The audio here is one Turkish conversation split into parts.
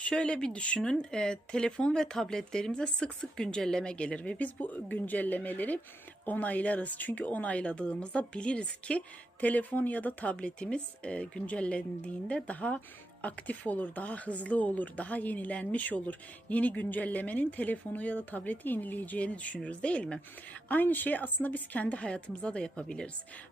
Şöyle bir düşünün, e, telefon ve tabletlerimize sık sık güncelleme gelir ve biz bu güncellemeleri onaylarız. Çünkü onayladığımızda biliriz ki telefon ya da tabletimiz e, güncellendiğinde daha aktif olur, daha hızlı olur, daha yenilenmiş olur. Yeni güncellemenin telefonu ya da tableti yenileyeceğini düşünürüz değil mi? Aynı şeyi aslında biz kendi hayatımıza da yapabiliriz.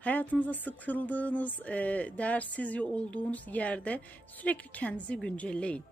Hayatınızda sıkıldığınız, e, değersiz olduğunuz yerde sürekli kendinizi güncelleyin.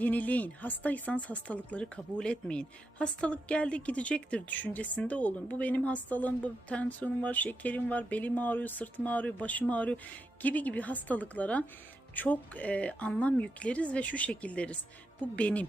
Yenileyin. Hastaysanız hastalıkları kabul etmeyin. Hastalık geldi gidecektir düşüncesinde olun. Bu benim hastalığım, bu tansiyonum var, şekerim var, belim ağrıyor, sırtım ağrıyor, başım ağrıyor gibi gibi hastalıklara çok e, anlam yükleriz ve şu şekilleriz. Bu benim.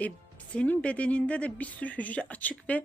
E, senin bedeninde de bir sürü hücre açık ve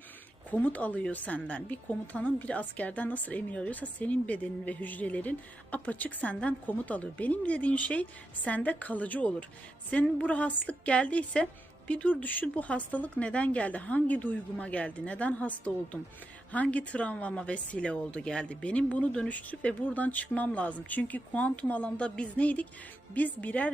komut alıyor senden. Bir komutanın bir askerden nasıl emir alıyorsa senin bedenin ve hücrelerin apaçık senden komut alıyor. Benim dediğin şey sende kalıcı olur. Senin bu rahatsızlık geldiyse bir dur düşün bu hastalık neden geldi? Hangi duyguma geldi? Neden hasta oldum? Hangi travmama vesile oldu geldi? Benim bunu dönüştürüp ve buradan çıkmam lazım. Çünkü kuantum alanda biz neydik? Biz birer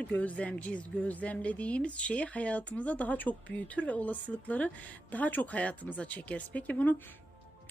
gözlemciyiz. Gözlemlediğimiz şeyi hayatımızda daha çok büyütür ve olasılıkları daha çok hayatımıza çekeriz. Peki bunu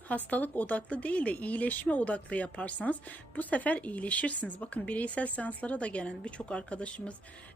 hastalık odaklı değil de iyileşme odaklı yaparsanız bu sefer iyileşirsiniz. Bakın bireysel seanslara da gelen birçok arkadaşımız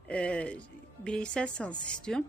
e, bireysel seans istiyor.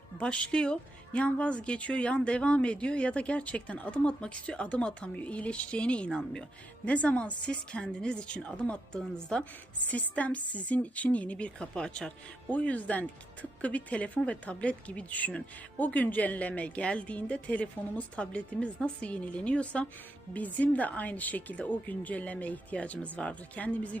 Başlıyor, yan vazgeçiyor, yan devam ediyor ya da gerçekten adım atmak istiyor, adım atamıyor, iyileşeceğine inanmıyor. Ne zaman siz kendiniz için adım attığınızda sistem sizin için yeni bir kapı açar. O yüzden tıpkı bir telefon ve tablet gibi düşünün. O güncelleme geldiğinde telefonumuz, tabletimiz nasıl yenileniyorsa bizim de aynı şekilde o güncellemeye ihtiyacımız vardır. Kendimizi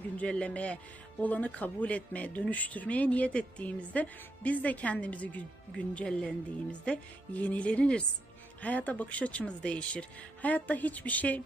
güncellemeye, olanı kabul etmeye, dönüştürmeye niyet ettiğimizde biz de kendimizi güncellendiğimizde yenileniriz. Hayata bakış açımız değişir. Hayatta hiçbir şey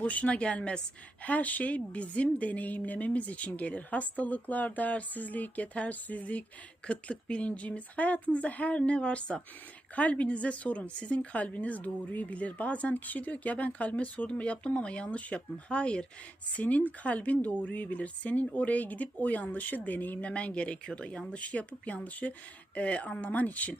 boşuna gelmez. Her şey bizim deneyimlememiz için gelir. Hastalıklar, değersizlik, yetersizlik, kıtlık bilincimiz, hayatınızda her ne varsa kalbinize sorun. Sizin kalbiniz doğruyu bilir. Bazen kişi diyor ki ya ben kalbime sordum yaptım ama yanlış yaptım. Hayır. Senin kalbin doğruyu bilir. Senin oraya gidip o yanlışı deneyimlemen gerekiyordu. Yanlışı yapıp yanlışı e, anlaman için.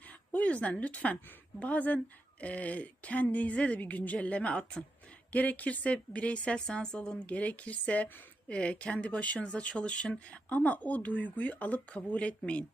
O yüzden lütfen bazen e, kendinize de bir güncelleme atın. Gerekirse bireysel seans alın, gerekirse e, kendi başınıza çalışın ama o duyguyu alıp kabul etmeyin.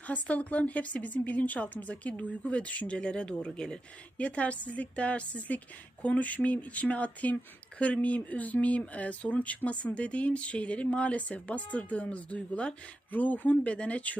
Hastalıkların hepsi bizim bilinçaltımızdaki duygu ve düşüncelere doğru gelir. Yetersizlik, değersizlik, konuşmayayım, içime atayım, kırmayayım, üzmeyeyim, e, sorun çıkmasın dediğimiz şeyleri maalesef bastırdığımız duygular ruhun bedene çığ